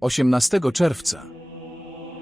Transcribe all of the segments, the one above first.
18 czerwca.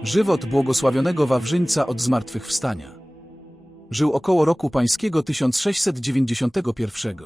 Żywot błogosławionego Wawrzyńca od zmartwychwstania. Żył około roku pańskiego 1691.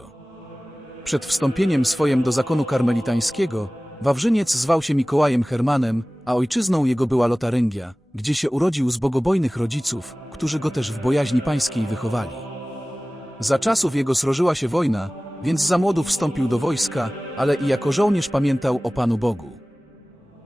Przed wstąpieniem swoim do zakonu karmelitańskiego, Wawrzyniec zwał się Mikołajem Hermanem, a ojczyzną jego była Lotaryngia, gdzie się urodził z bogobojnych rodziców, którzy go też w bojaźni pańskiej wychowali. Za czasów jego srożyła się wojna, więc za młodu wstąpił do wojska, ale i jako żołnierz pamiętał o Panu Bogu.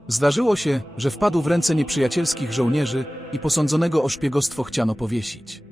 Zdarzyło się, że wpadł w ręce nieprzyjacielskich żołnierzy i posądzonego o szpiegostwo chciano powiesić.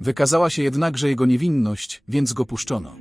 Wykazała się jednakże jego niewinność, więc go puszczono.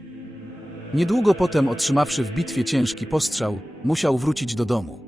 Niedługo potem, otrzymawszy w bitwie ciężki postrzał, musiał wrócić do domu.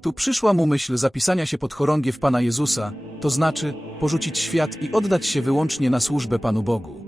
Tu przyszła mu myśl zapisania się pod chorągiew Pana Jezusa, to znaczy porzucić świat i oddać się wyłącznie na służbę Panu Bogu.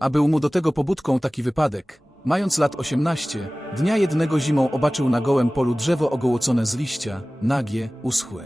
A był mu do tego pobudką taki wypadek. Mając lat 18, dnia jednego zimą obaczył na gołym polu drzewo ogołocone z liścia, nagie, uschłe.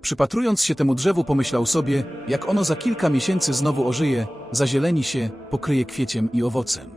Przypatrując się temu drzewu pomyślał sobie, jak ono za kilka miesięcy znowu ożyje, zazieleni się, pokryje kwieciem i owocem.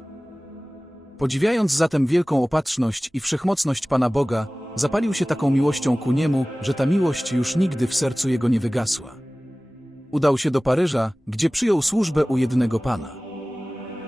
Podziwiając zatem wielką opatrzność i wszechmocność Pana Boga, zapalił się taką miłością ku niemu, że ta miłość już nigdy w sercu jego nie wygasła. Udał się do Paryża, gdzie przyjął służbę u jednego pana.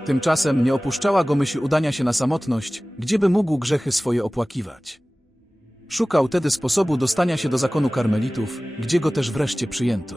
Tymczasem nie opuszczała go myśl udania się na samotność, gdzieby mógł grzechy swoje opłakiwać. Szukał tedy sposobu dostania się do zakonu karmelitów, gdzie go też wreszcie przyjęto.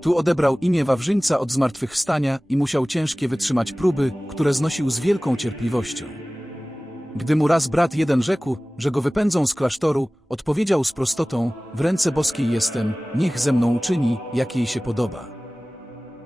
Tu odebrał imię Wawrzyńca od zmartwychwstania i musiał ciężkie wytrzymać próby, które znosił z wielką cierpliwością. Gdy mu raz brat jeden rzekł, że go wypędzą z klasztoru, odpowiedział z prostotą, w ręce boskiej jestem, niech ze mną uczyni, jak jej się podoba.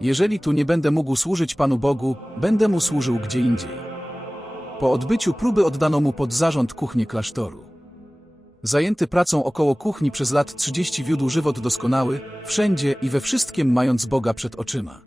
Jeżeli tu nie będę mógł służyć Panu Bogu, będę mu służył gdzie indziej. Po odbyciu próby oddano mu pod zarząd kuchnię klasztoru. Zajęty pracą około kuchni przez lat 30 wiódł żywot doskonały, wszędzie i we wszystkim mając Boga przed oczyma.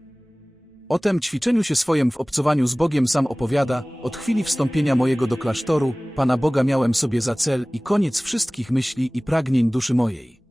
O tem ćwiczeniu się swojem w obcowaniu z Bogiem sam opowiada, od chwili wstąpienia mojego do klasztoru, Pana Boga miałem sobie za cel i koniec wszystkich myśli i pragnień duszy mojej.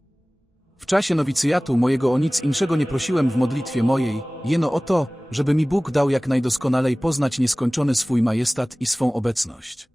W czasie nowicjatu mojego o nic inszego nie prosiłem w modlitwie mojej, jeno o to, żeby mi Bóg dał jak najdoskonalej poznać nieskończony swój majestat i swą obecność.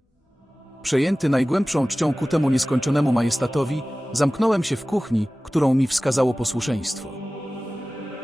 Przejęty najgłębszą czcią ku temu nieskończonemu majestatowi, zamknąłem się w kuchni, którą mi wskazało posłuszeństwo.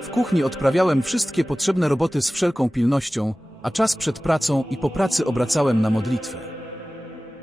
W kuchni odprawiałem wszystkie potrzebne roboty z wszelką pilnością, a czas przed pracą i po pracy obracałem na modlitwę.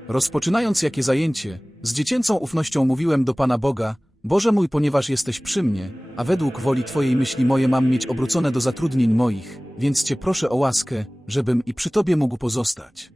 Rozpoczynając jakie zajęcie, z dziecięcą ufnością mówiłem do Pana Boga, Boże mój, ponieważ jesteś przy mnie, a według woli Twojej myśli moje mam mieć obrócone do zatrudnień moich, więc Cię proszę o łaskę, żebym i przy Tobie mógł pozostać.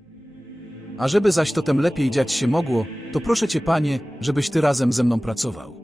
A żeby zaś to tem lepiej dziać się mogło, to proszę Cię, Panie, żebyś Ty razem ze mną pracował.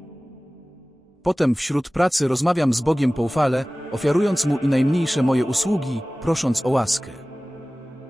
Potem wśród pracy rozmawiam z Bogiem poufale, ofiarując Mu i najmniejsze moje usługi, prosząc o łaskę.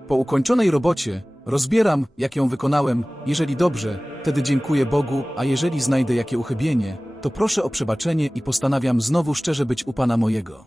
Po ukończonej robocie, rozbieram, jak ją wykonałem, jeżeli dobrze, wtedy dziękuję Bogu, a jeżeli znajdę jakie uchybienie, to proszę o przebaczenie i postanawiam znowu szczerze być u Pana mojego.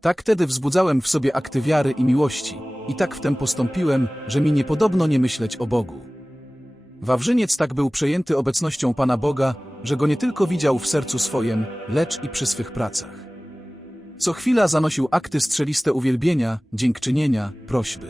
Tak tedy wzbudzałem w sobie akty wiary i miłości, i tak wtem postąpiłem, że mi niepodobno nie myśleć o Bogu. Wawrzyniec tak był przejęty obecnością Pana Boga, że go nie tylko widział w sercu swojem, lecz i przy swych pracach. Co chwila zanosił akty strzeliste uwielbienia, dziękczynienia, prośby.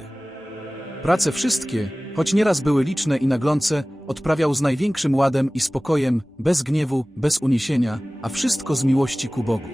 Prace wszystkie, choć nieraz były liczne i naglące, odprawiał z największym ładem i spokojem, bez gniewu, bez uniesienia, a wszystko z miłości ku Bogu.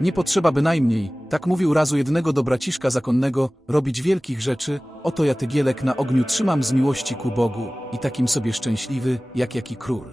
Nie potrzeba bynajmniej, tak mówił razu jednego do braciszka zakonnego, robić wielkich rzeczy, oto ja tygielek na ogniu trzymam z miłości ku Bogu i takim sobie szczęśliwy, jak jaki król.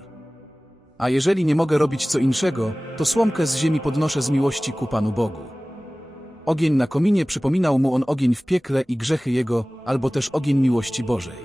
A jeżeli nie mogę robić co inszego, to słomkę z ziemi podnoszę z miłości ku Panu Bogu. Ogień na kominie przypominał mu on ogień w piekle i grzechy jego, albo też ogień miłości Bożej.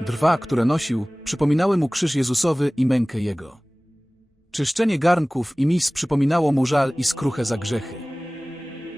Drwa, które nosił, przypominały mu krzyż Jezusowy i mękę jego. Czyszczenie garnków i mis przypominało mu żal i skruchę za grzechy.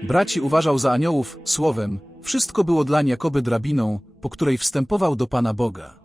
Braci uważał za aniołów, słowem, wszystko było dlań jakoby drabiną, po której wstępował do Pana Boga.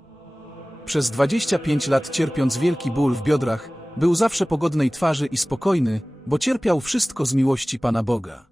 Przez 25 lat cierpiąc wielki ból w biodrach, był zawsze pogodnej twarzy i spokojny, bo cierpiał wszystko z miłości Pana Boga.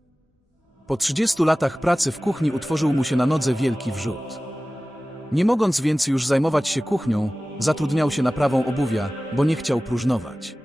Po 30 latach pracy w kuchni utworzył mu się na nodze wielki wrzód. Nie mogąc więc już zajmować się kuchnią, zatrudniał się naprawą obuwia, bo nie chciał próżnować.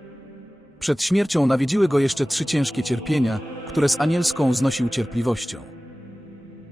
Przed śmiercią nawiedziły go jeszcze trzy ciężkie cierpienia, które z anielską znosił cierpliwością.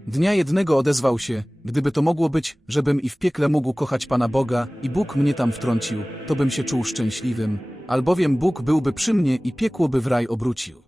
Dnia jednego odezwał się, gdyby to mogło być, żebym i w piekle mógł kochać Pana Boga i Bóg mnie tam wtrącił, to bym się czuł szczęśliwym, albowiem Bóg byłby przy mnie i piekło by w raj obrócił.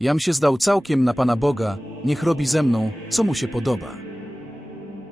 Jam się zdał całkiem na Pana Boga, niech robi ze mną, co mu się podoba.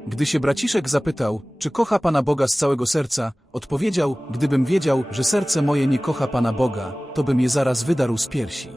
Gdy się braciszek zapytał, czy kocha Pana Boga z całego serca, odpowiedział, gdybym wiedział, że serce moje nie kocha Pana Boga, to bym je zaraz wydarł z piersi.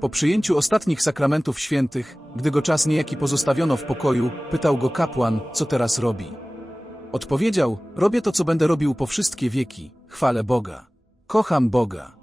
Po przyjęciu ostatnich sakramentów świętych, gdy go czas niejaki pozostawiono w pokoju, pytał go kapłan, co teraz robi. Odpowiedział, robię to, co będę robił po wszystkie wieki, chwalę Boga. Kocham Boga.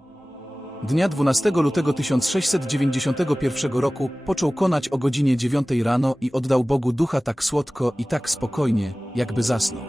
Dnia 12 lutego 1691 roku począł konać o godzinie 9 rano i oddał Bogu ducha tak słodko i tak spokojnie, jakby zasnął.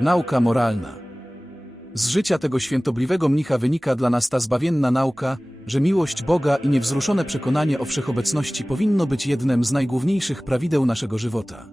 Nauka moralna. Z życia tego świętobliwego mnicha wynika dla nas ta zbawienna nauka, że miłość Boga i niewzruszone przekonanie o wszechobecności powinno być jednym z najgłówniejszych prawideł naszego żywota.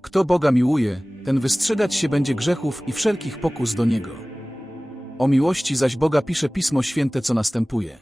Kto Boga miłuje, ten wystrzegać się będzie grzechów i wszelkich pokus do Niego. O miłości zaś Boga pisze Pismo Święte, co następuje.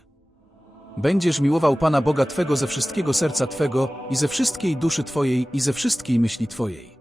Będziesz miłował Pana Boga Twego ze wszystkiego serca Twego i ze wszystkiej duszy Twojej i ze wszystkiej myśli Twojej.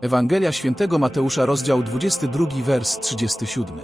Ewangelia Świętego Mateusza, rozdział 22, wers 37.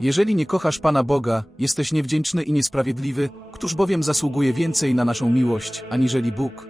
Jeżeli nie kochasz Pana Boga, jesteś niewdzięczny i niesprawiedliwy, któż bowiem zasługuje więcej na naszą miłość, aniżeli Bóg?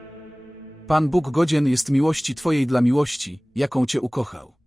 Pan Bóg godzien jest miłości Twojej dla miłości, jaką Cię ukochał.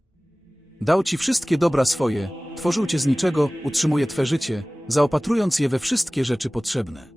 Dał Ci wszystkie dobra swoje, tworzył Cię z niczego, utrzymuje Twe życie, zaopatrując je we wszystkie rzeczy potrzebne.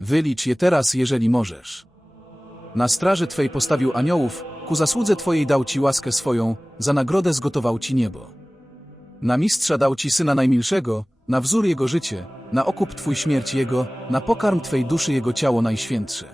Wylicz je teraz, jeżeli możesz. Na straży Twej postawił aniołów, ku zasłudze Twojej dał Ci łaskę swoją, za nagrodę zgotował Ci niebo. Na mistrza dał Ci syna najmilszego, na wzór jego życie, na okup Twój śmierć jego, na pokarm Twej duszy jego ciało najświętsze.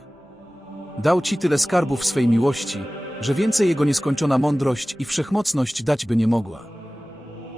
Dał Ci tyle skarbów swej miłości, że więcej jego nieskończona mądrość i wszechmocność dać by nie mogła.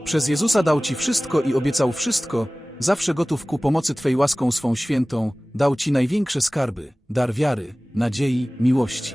Przez Jezusa dał Ci wszystko i obiecał wszystko, zawsze gotów ku pomocy Twej łaską swą świętą, dał Ci największe skarby, dar wiary, nadziei, miłości.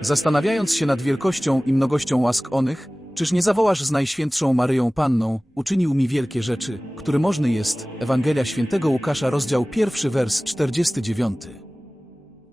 Zastanawiając się nad wielkością i mnogością łask onych, czyż nie zawołasz z Najświętszą Maryją Panną, uczynił mi wielkie rzeczy, który możny jest, Ewangelia Świętego Łukasza, rozdział pierwszy, wers 49.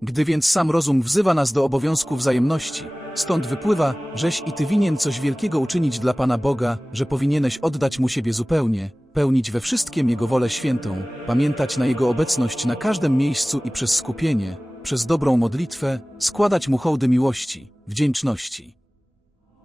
Gdy więc sam rozum wzywa nas do obowiązku wzajemności, stąd wypływa, żeś i ty winien coś wielkiego uczynić dla Pana Boga, że powinieneś oddać Mu siebie zupełnie, pełnić we wszystkim Jego wolę świętą, pamiętać na Jego obecność na każdym miejscu i przez skupienie, przez dobrą modlitwę, składać Mu hołdy miłości, wdzięczności.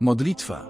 Modlitwa.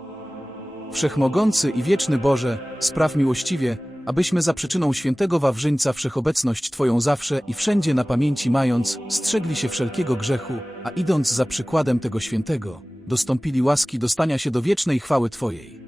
Wszechmogący i wieczny Boże, spraw miłościwie, abyśmy za przyczyną świętego Wawrzyńca wszechobecność Twoją zawsze i wszędzie na pamięci mając, strzegli się wszelkiego grzechu, a idąc za przykładem tego świętego, dostąpili łaski dostania się do wiecznej chwały Twojej.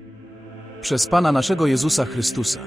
Przez Pana naszego Jezusa Chrystusa.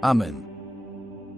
Amen.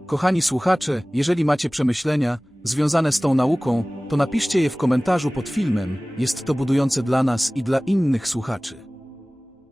Kochani słuchacze, jeżeli macie przemyślenia związane z tą nauką, to napiszcie je w komentarzu pod filmem, jest to budujące dla nas i dla innych słuchaczy.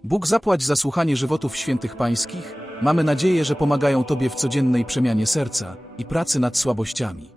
Bóg zapłać za słuchanie żywotów świętych pańskich, Mamy nadzieję, że pomagają Tobie w codziennej przemianie serca i pracy nad słabościami.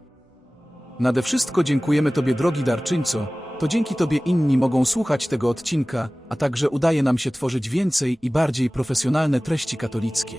Nade wszystko dziękujemy Tobie, drogi darczyńco, to dzięki Tobie inni mogą słuchać tego odcinka, a także udaje nam się tworzyć więcej i bardziej profesjonalne treści katolickie.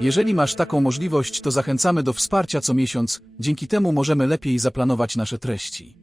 Jeżeli masz taką możliwość, to zachęcamy do wsparcia co miesiąc, dzięki temu możemy lepiej zaplanować nasze treści.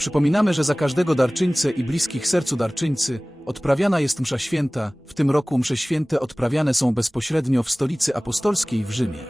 Przypominamy, że za każdego darczyńcę i bliskich sercu darczyńcy odprawiana jest msza święta, w tym roku msze święte odprawiane są bezpośrednio w stolicy apostolskiej w Rzymie.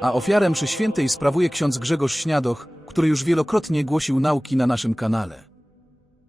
A ofiarę mszy świętej sprawuje ksiądz Grzegorz Śniadoch, który już wielokrotnie głosił nauki na naszym kanale.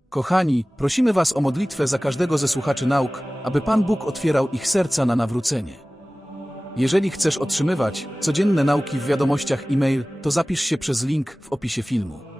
Kochani, prosimy Was o modlitwę za każdego ze słuchaczy nauk, aby Pan Bóg otwierał ich serca na nawrócenie. Jeżeli chcesz otrzymywać codzienne nauki w wiadomościach e-mail, to zapisz się przez link w opisie filmu.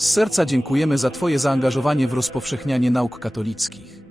Z serca dziękujemy za Twoje zaangażowanie w rozpowszechnianie nauk katolickich.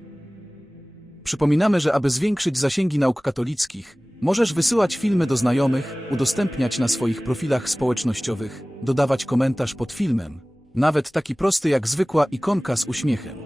Przypominamy, że aby zwiększyć zasięgi nauk katolickich, możesz wysyłać filmy do znajomych, udostępniać na swoich profilach społecznościowych, dodawać komentarz pod filmem, nawet taki prosty jak zwykła ikonka z uśmiechem.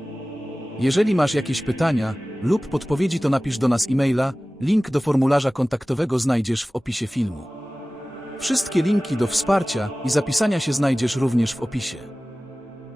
Jeżeli masz jakieś pytania lub podpowiedzi, to napisz do nas e-maila, link do formularza kontaktowego znajdziesz w opisie filmu. Wszystkie linki do wsparcia i zapisania się znajdziesz również w opisie.